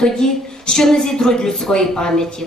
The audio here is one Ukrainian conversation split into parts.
тоді, що не зідруть людської пам'яті.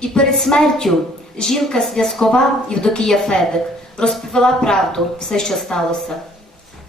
І перед смертю жінка зв'язкова Євдокія Федик розповіла правду, все, що сталося.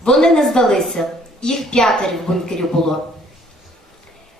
Вони не здалися, їх п'ятеро в бункері було.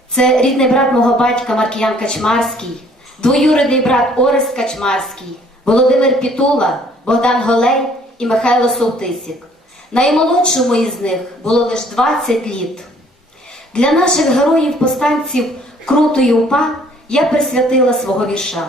Це рідний брат мого батька Маркіян Качмарський, двоюрідний брат Орес Качмарський, Володимир Пітула, Богдан Голей і Михайло Солтисік. Наймолодшому із них було лише 20 літ. Для наших героїв-повстанців Круту і УПА я присвятила свого вірша.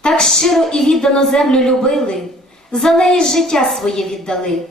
Так щиро і віддано землю любили, за неї життя своє віддали.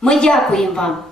Ми дякуємо вам,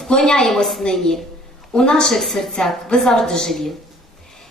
вклоняємось нині. У наших серцях ви завжди живі.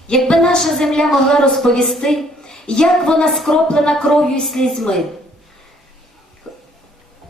Якби наша земля могла розповісти, як вона скроплена кров'ю і слізьми.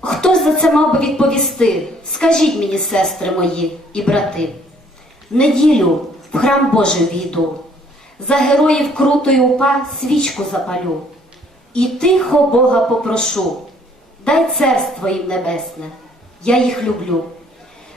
Хто за це мав би відповісти? Скажіть мені, сестри мої і брати. В неділю в храм Божий війду, за героїв крутої упа свічку запалю. І тихо Бога попрошу, дай царство їм небесне, я їх люблю.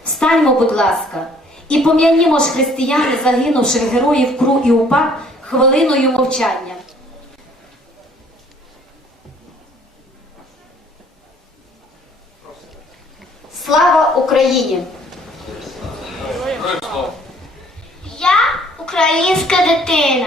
Встаньмо, будь ласка, і пом'янімо ж християни, загинувших героїв кру і упа хвилиною мовчання. Слава Україні! Я українська дитина,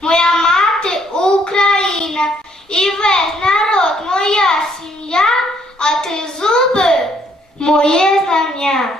моя мати Україна, і весь народ моя сім'я, а ти зуби моє знання.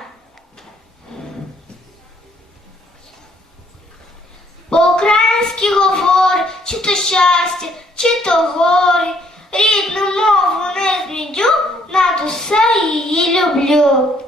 По-українськи говорю, чи то щастя, чи то горі, рідну мову не зміню, над усе її люблю.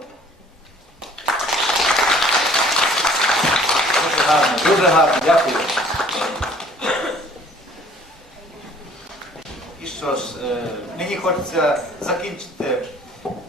Гарно, дуже гарно, дякую. І що ж, е, мені хочеться закінчити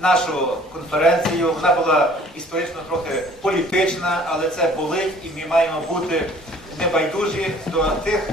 нашу конференцію. Вона була історично трохи політична, але це болить, і ми маємо бути небайдужі до тих,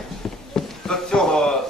до цього,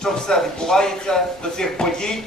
що все відбувається, до цих подій,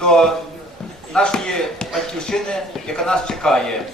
до нашої батьківщини, яка нас чекає.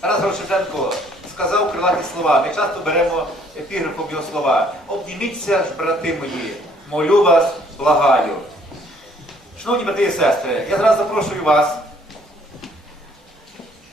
Тарас Грошевченко сказав крилаті слова. Ми часто беремо епіграфом його слова. Обніміться ж, брати мої, молю вас, благаю. Шановні брати і сестри, я зараз запрошую вас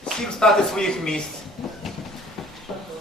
всім стати своїх місць.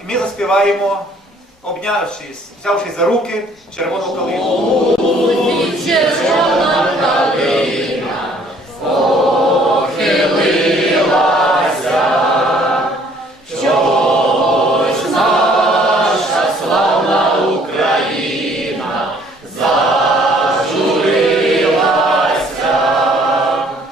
І ми заспіваємо, обнявшись, взявшись за руки червону калину.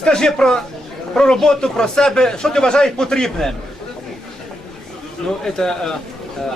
Скажи про, про роботу, про себе, що ти вважаєш потрібним? Ну, это э, э,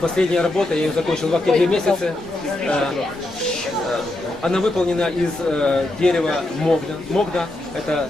последняя работа, я ее закончил в октябре месяце. Э, э, она выполнена из э, дерева могда. Могда – это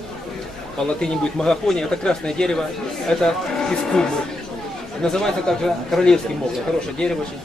по латыни будет магофония, это красное дерево, это из кубы. Называется также королевский могда, хорошее дерево очень.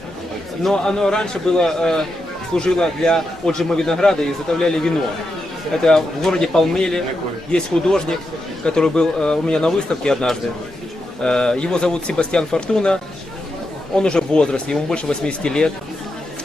Но оно раньше было, э, служило для отжима винограда и изготовляли вино. Это в городе Палмеле есть художник, который был э, у меня на выставке однажды. Э, Его зовут Себастьян Фортуна. Он уже в возрасте, ему больше 80 лет.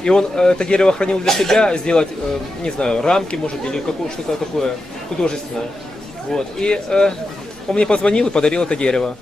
И он э, это дерево хранил для себя, сделать, не знаю, рамки, может, или что-то такое художественное. Вот. И он мне позвонил и подарил это дерево.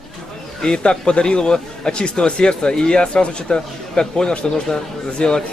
И так подарил его от чистого сердца. И я сразу что-то как понял, что нужно сделать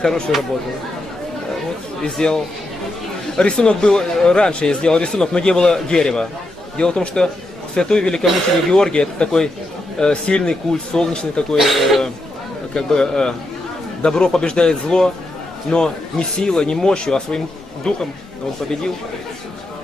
хорошую работу. Вот, и сделал. Рисунок был э, раньше, я сделал рисунок, но не было дерева. Дело в том, что святой великомученик Георгий это такой э, сильный культ, солнечный такой, э, как бы э, добро побеждает зло, но не силой, не мощью, а своим духом он победил.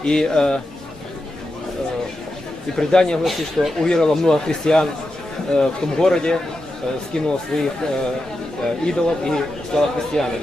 И, э, э, и предание гласит, что уверовало много христиан э, в том городе, э, скинуло своих э, э, идолов и стало христианами.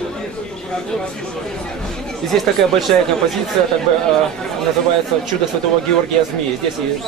И здесь такая большая композиция, как бы э, называется «Чудо святого Георгия Змеи». Здесь и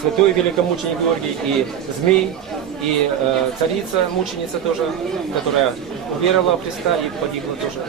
святой великомученик Георгий, и змей, и э, царица, мученица тоже, которая верила в Христа и погибла тоже.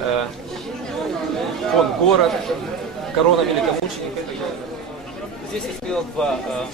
Э, он город, корона великомученика. Здесь я сделал два э,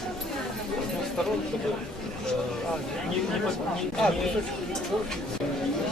сторон, чтобы э, не, не не- не-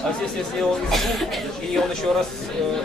а здесь я сделал и он еще раз, э,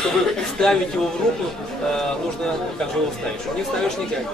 чтобы вставить его в руку, э, нужно, как же его вставишь? Не вставишь никак.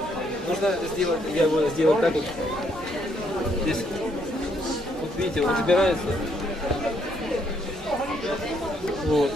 Нужно сделать, я его сделал так вот. Здесь, вот видите, он забирается. Вот.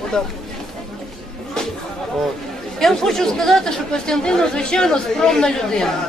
Вот так. Я вам хочу сказати, що Костянтин надзвичайно скромна людина.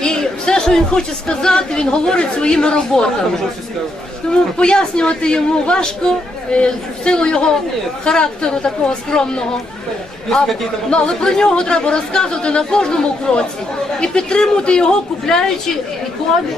І все, що він хоче сказати, він говорить своїми роботами. Тому пояснювати йому важко е, в силу його характеру такого скромного. А, ну, але про нього треба розказувати на кожному кроці і підтримувати його, купляючи ікони.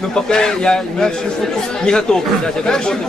Ну, пока я не, не готов взять эту работу,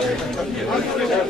пока я...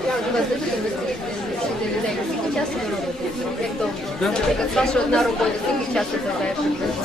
Ну, З вашої одна робота, скільки часу займає?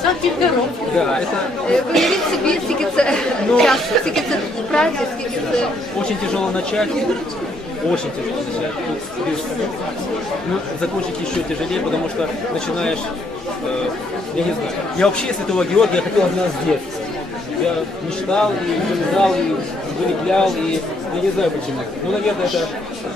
Це кілька років. да, это Е, Уявіть собі, скільки це часу, скільки це праці, скільки це очень тяжело начать. Очень тяжело начать. Тут без- ну, закончить еще тяжелее, потому что начинаешь, э, я не знаю. Я вообще Святого Георгия хотел один раз с детства. Я мечтал и вылезал, и вылеплял, и я не знаю почему. Ну, наверное, это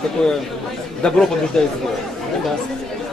такое добро побеждает зло. Это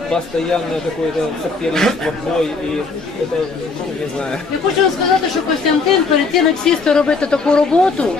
постоянное какое-то соперничество, бой, и это, ну, не знаю. Я хочу вам сказати, що Костянтин перед тим, як сісти робити таку роботу,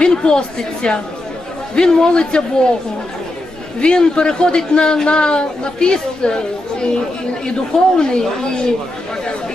він поститься, він молиться Богу, він переходить на, на, на піст е, і, і, і духовний, і,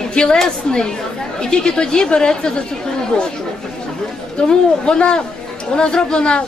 і тілесний, і тільки тоді береться за цю роботу. Тому вона, вона зроблена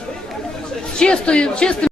чистою, чистим.